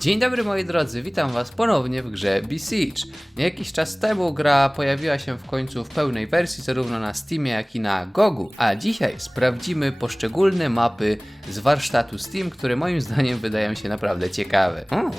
Dzień dobry moi drodzy, witam was ponownie w grze Besiege. Jakiś czas temu gra pojawiła się w końcu w pełnej wersji zarówno na Steamie jak i na Gogu, a dzisiaj sprawdzimy poszczególne mapy z warsztatu Steam, które moim zdaniem wydają się naprawdę ciekawe. Mm.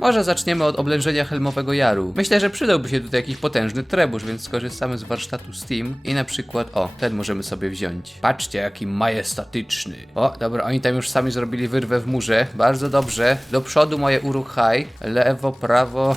Może zaczniemy od oblężenia Helmowego Jaru. Myślę, że przydałby się tutaj jakiś potężny trebusz, więc skorzystamy z warsztatu Steam i na przykład, o, ten możemy sobie wziąć. Patrzcie, jaki majestatyczny. O, dobra, oni tam już sami zrobili wyrwę w murze. Bardzo dobrze. Do przodu moje uruchaj. Lewo, prawo.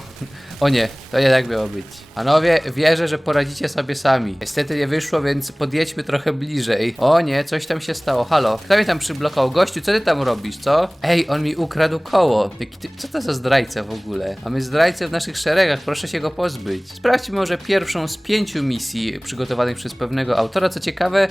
O nie, to jednak miało być. Panowie, wierzę, że poradzicie sobie sami. Niestety nie wyszło, więc podjedźmy trochę bliżej. O nie, coś tam się stało. Halo, kto mnie tam przyblokował? Gościu, co ty tam robisz, co? Ej, on mi ukradł koło. Co to za zdrajca w ogóle? Mamy zdrajcę w naszych szeregach, proszę się go pozbyć. Sprawdźmy może pierwszą z pięciu misji przygotowanych przez pewnego autora. Co ciekawe,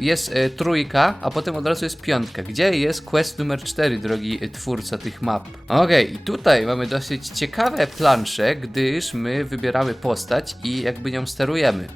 jest e, trójka, a potem od razu jest piątka. Gdzie jest quest numer 4, drogi e, twórca tych map? Okej, i tutaj mamy dosyć ciekawe plansze, gdyż my wybieramy postać i jakby nią sterujemy.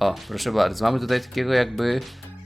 O, proszę bardzo, mamy tutaj takiego jakby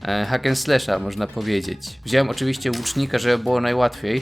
e, hack and slasha, można powiedzieć. Wziąłem oczywiście łucznika, żeby było najłatwiej.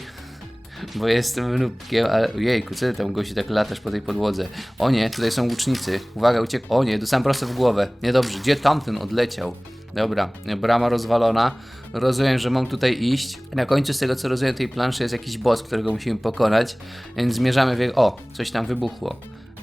Bo jestem nubkiem, ale jejku, co ty tam gości tak latasz po tej podłodze? O nie, tutaj są łucznicy. Uwaga, uciek. O nie, dostałem prosto w głowę. Niedobrze, gdzie tamten odleciał? Dobra, brama rozwalona. Rozumiem, że mam tutaj iść. Na końcu z tego co rozumiem tej planszy jest jakiś boss, którego musimy pokonać. Więc zmierzamy w. O, coś tam wybuchło.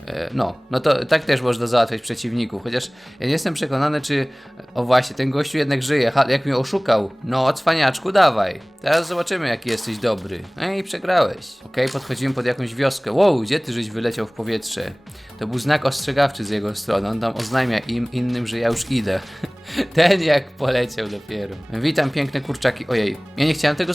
E, No, no to tak też można załatwiać przeciwników, chociaż ja nie jestem przekonany, czy... O właśnie, ten gościu jednak żyje, ha, jak mnie oszukał. No, cwaniaczku, dawaj. Teraz zobaczymy, jaki jesteś dobry. No i przegrałeś. Okej, podchodzimy pod jakąś wioskę. Wow, gdzie ty żeś wyleciał w powietrze? To był znak ostrzegawczy z jego strony, on tam oznajmia im innym, że ja już idę. Ten jak poleciał dopiero. Witam piękne kurczaki. Ojej, ja nie chciałem tego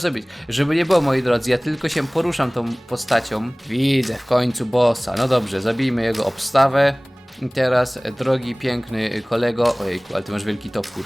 zrobić. Żeby nie było, moi drodzy, ja tylko się poruszam tą postacią. Widzę w końcu bossa. No dobrze, zabijmy jego obstawę. I teraz, e, drogi, piękny kolego. Ojejku, ale ty masz wielki topór.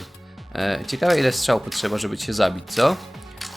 E, ciekawe, ile strzał potrzeba, żeby cię zabić, co?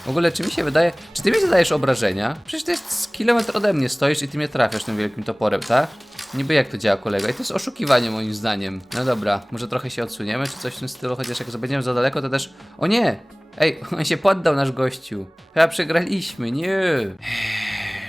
W ogóle, czy mi się wydaje. Czy ty mi zadajesz obrażenia? Przecież to jest kilometr ode mnie stoisz i ty mnie trafiasz tym wielkim toporem, tak? Niby jak to działa, kolego? I to jest oszukiwanie moim zdaniem. No dobra, może trochę się odsuniemy, czy coś w tym stylu, chociaż jak będziemy za daleko, to też. O nie! Ej, on się poddał, nasz gościu. Chyba przegraliśmy, nie.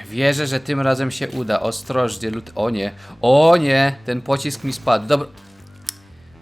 Wierzę, że tym razem się uda. Ostrożnie, lud. O nie. O nie! Ten pocisk mi spadł. Dobra.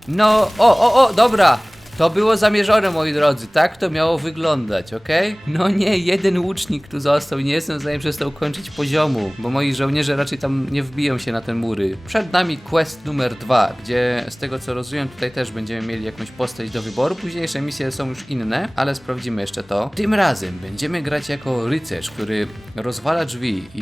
No, o, o, o, dobra. To było zamierzone, moi drodzy. Tak to miało wyglądać, ok? No nie, jeden łucznik tu został. Nie jestem w stanie przez to ukończyć poziomu, bo moi żołnierze raczej tam nie wbiją się na te mury. Przed nami quest numer dwa, gdzie z tego co rozumiem, tutaj też będziemy mieli jakąś postać do wyboru. Późniejsze misje są już inne, ale sprawdzimy jeszcze to. Tym razem będziemy grać jako rycerz, który rozwala drzwi i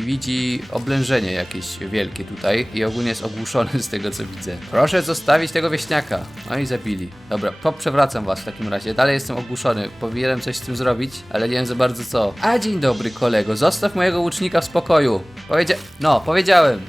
widzi oblężenie jakieś wielkie tutaj i ogólnie jest ogłuszony z tego co widzę. Proszę zostawić tego wieśniaka. No i zabili. Dobra, poprzewracam was w takim razie. Dalej jestem ogłuszony. Powinienem coś z tym zrobić, ale nie wiem za bardzo co. A dzień dobry kolego, zostaw mojego łucznika w spokoju. Powiedzia... No, powiedziałem.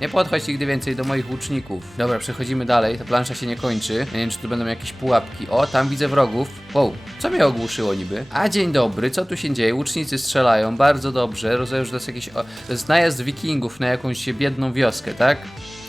Nie podchodź nigdy więcej do moich łuczników. Dobra, przechodzimy dalej. Ta plansza się nie kończy. Nie wiem, czy tu będą jakieś pułapki. O, tam widzę wrogów. Wow, co mnie ogłuszyło niby? A dzień dobry, co tu się dzieje? Łucznicy strzelają, bardzo dobrze. Rozumiem, że to jest jakiś. O, to jest najazd wikingów na jakąś biedną wioskę, tak?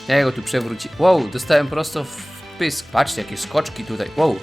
Ja go tu przewróci. Wow, dostałem prosto w pysk. Patrzcie, jakie skoczki tutaj. Wow,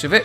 czy wy.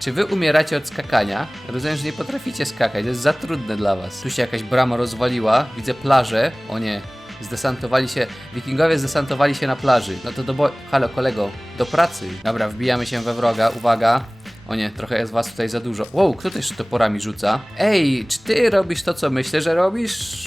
Czy wy umieracie od skakania? Rozumiem, że nie potraficie skakać, to jest za trudne dla was. Tu się jakaś brama rozwaliła, widzę plażę. O nie, zdesantowali się, wikingowie zdesantowali się na plaży. No to do bo... Halo kolego, do pracy. Dobra, wbijamy się we wroga, uwaga. O nie, trochę jest was tutaj za dużo. Wow, kto też toporami rzuca? Ej, czy ty robisz to, co myślę, że robisz?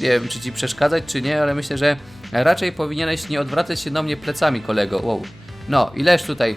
Nie wiem, czy ci przeszkadzać, czy nie, ale myślę, że raczej powinieneś nie odwracać się do mnie plecami, kolego. Wow. No, ileż tutaj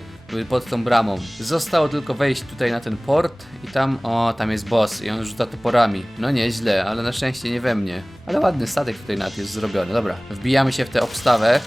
pod tą bramą. Zostało tylko wejść tutaj na ten port i tam, o, tam jest boss i on rzuca toporami. No nieźle, ale na szczęście nie we mnie. Ale ładny statek tutaj nad jest zrobiony. Dobra, wbijamy się w tę obstawę.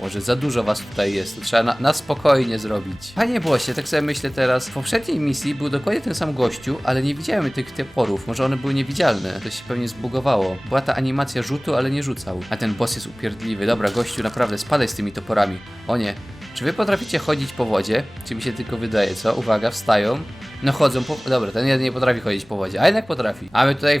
Może za dużo was tutaj jest, to trzeba na, na spokojnie zrobić. Panie Bosie, tak sobie myślę teraz, w poprzedniej misji był dokładnie ten sam gościu, ale nie widziałem tych toporów, może one były niewidzialne, to się pewnie zbugowało. Była ta animacja rzutu, ale nie rzucał. A ten boss jest upierdliwy, dobra gościu, naprawdę spadaj z tymi toporami. O nie, czy wy potraficie chodzić po wodzie? Czy mi się tylko wydaje, co? Uwaga, wstają. No chodzą po... Dobra, ten jeden nie potrafi chodzić po wodzie, a jednak potrafi. Mamy tutaj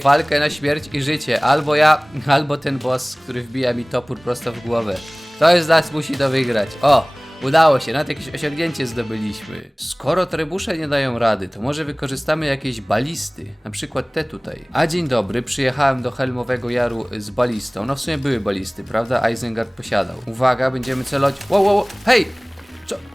walkę na śmierć i życie. Albo ja, albo ten boss, który wbija mi topór prosto w głowę. Kto z nas musi to wygrać? O! Udało się, nawet jakieś osiągnięcie zdobyliśmy. Skoro trebusze nie dają rady, to może wykorzystamy jakieś balisty, na przykład te tutaj. A dzień dobry, przyjechałem do Helmowego Jaru z balistą. No w sumie były balisty, prawda? Isengard posiadał. Uwaga, będziemy celować. Wow, wow, wow. hej!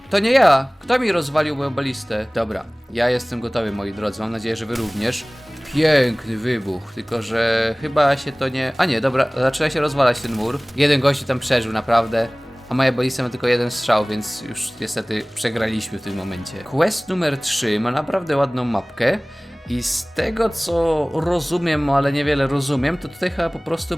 To nie ja! Kto mi rozwalił moją balistę? Dobra, ja jestem gotowy, moi drodzy. Mam nadzieję, że wy również. Piękny wybuch, tylko że chyba się to nie. A nie, dobra, zaczyna się rozwalać ten mur. Jeden gościu tam przeżył, naprawdę. A moja balista ma tylko jeden strzał, więc już niestety przegraliśmy w tym momencie. Quest numer 3 ma naprawdę ładną mapkę. I z tego co rozumiem, ale niewiele rozumiem, to tutaj chyba po prostu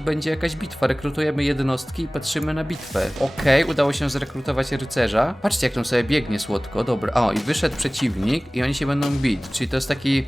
będzie jakaś bitwa. Rekrutujemy jednostki i patrzymy na bitwę. Okej, udało się zrekrutować rycerza. Patrzcie, jak tam sobie biegnie słodko. Dobra, o i wyszedł przeciwnik i oni się będą bić. Czyli to jest taki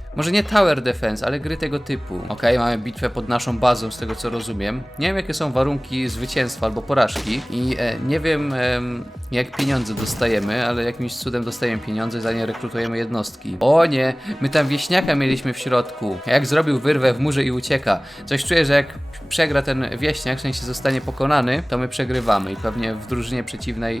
może nie tower defense, ale gry tego typu. Okej, mamy bitwę pod naszą bazą, z tego co rozumiem. Nie wiem, jakie są warunki zwycięstwa albo porażki i e, nie wiem, em, jak pieniądze dostajemy, ale jakimś cudem dostajemy pieniądze, zanim rekrutujemy jednostki. O nie, my tam wieśniaka mieliśmy w środku. Jak zrobił wyrwę w murze i ucieka. Coś czuję, że jak przegra ten wieśniak, w sensie zostanie pokonany, to my przegrywamy i pewnie w drużynie przeciwnej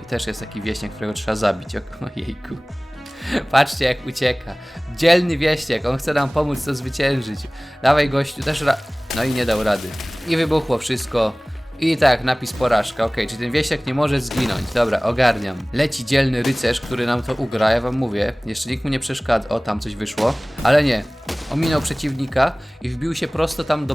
też jest taki wieśniak, którego trzeba zabić. Ojejku. Patrzcie jak ucieka. Dzielny wieśniak, on chce nam pomóc to zwyciężyć. Dawaj gościu, też ra... No i nie dał rady. I wybuchło wszystko. I tak, napis porażka. Okej, czy ten wieśniak nie może zginąć? Dobra, ogarniam. Leci dzielny rycerz, który nam to ugra, ja wam mówię. Jeszcze nikt mu nie przeszkadza. O, tam coś wyszło. Ale nie. Ominął przeciwnika i wbił się prosto tam do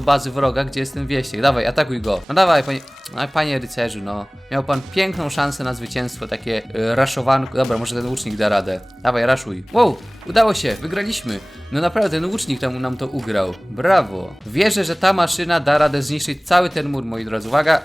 bazy wroga, gdzie jest ten wieśniak. Dawaj, atakuj go. No dawaj, panie... No, panie rycerzu, no. Miał pan piękną szansę na zwycięstwo, takie y, raszowanko. Dobra, może ten łucznik da radę. Dawaj, raszuj. Wow, udało się, wygraliśmy. No naprawdę, ten łucznik tam nam to ugrał. Brawo. Wierzę, że ta maszyna da radę zniszczyć cały ten mur, moi drodzy. Uwaga,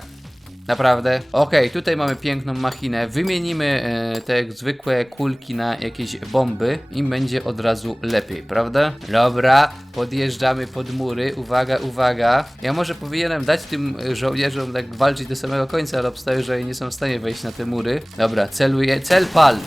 Naprawdę? Okej, tutaj mamy piękną machinę. Wymienimy e, te zwykłe kulki na jakieś bomby i będzie od razu lepiej, prawda? Dobra, podjeżdżamy pod mury. Uwaga, uwaga. Ja może powinienem dać tym żołnierzom tak walczyć do samego końca, ale obstawię, że nie są w stanie wejść na te mury. Dobra, celuję. Cel pal!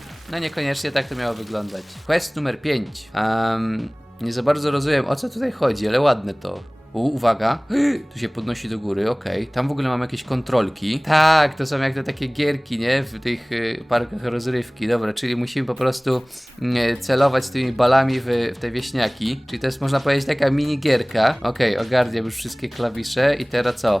No niekoniecznie tak to miało wyglądać. Quest numer 5. Um, nie za bardzo rozumiem o co tutaj chodzi, ale ładne to. U, uwaga, tu się podnosi do góry, okej. Tam w ogóle mamy jakieś kontrolki. Tak, to są jak te takie gierki, nie? W tych y, parkach rozrywki. Dobra, czyli musimy po prostu mm, celować tymi balami w, w te wieśniaki. Czyli to jest, można powiedzieć, taka mini gierka. Okej, ogarniam już wszystkie klawisze i teraz co,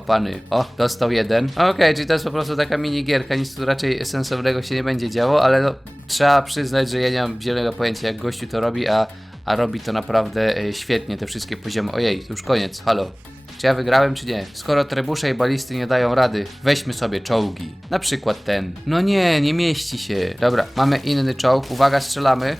pany? O, dostał jeden. Okej, czyli to jest po prostu taka mini gierka, nic tu raczej sensownego się nie będzie działo, ale no, trzeba przyznać, że ja nie mam zielonego pojęcia, jak gościu to robi, a a robi to naprawdę e, świetnie, te wszystkie poziomy. Ojej, już koniec, halo. Czy ja wygrałem, czy nie? Skoro trebusze i balisty nie dają rady, weźmy sobie czołgi. Na przykład ten. No nie, nie mieści się. Dobra, mamy inny czołg. Uwaga, strzelamy.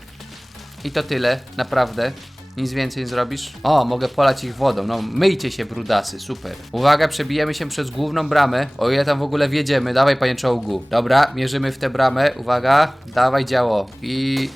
I to tyle, naprawdę. Nic więcej nie zrobisz? O, mogę polać ich wodą. No, myjcie się, brudasy, super. Uwaga, przebijemy się przez główną bramę. O ile tam w ogóle wjedziemy. Dawaj, panie czołgu. Dobra, mierzymy w tę bramę. Uwaga, dawaj działo. I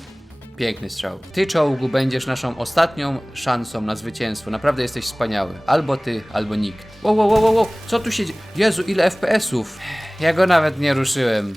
Piękny strzał. Ty, czołgu, będziesz naszą ostatnią szansą na zwycięstwo. Naprawdę jesteś wspaniały. Albo ty, albo nikt. Wow, wow, wow, wow, co tu się dzieje? Jezu, ile FPS-ów. Ja go nawet nie ruszyłem.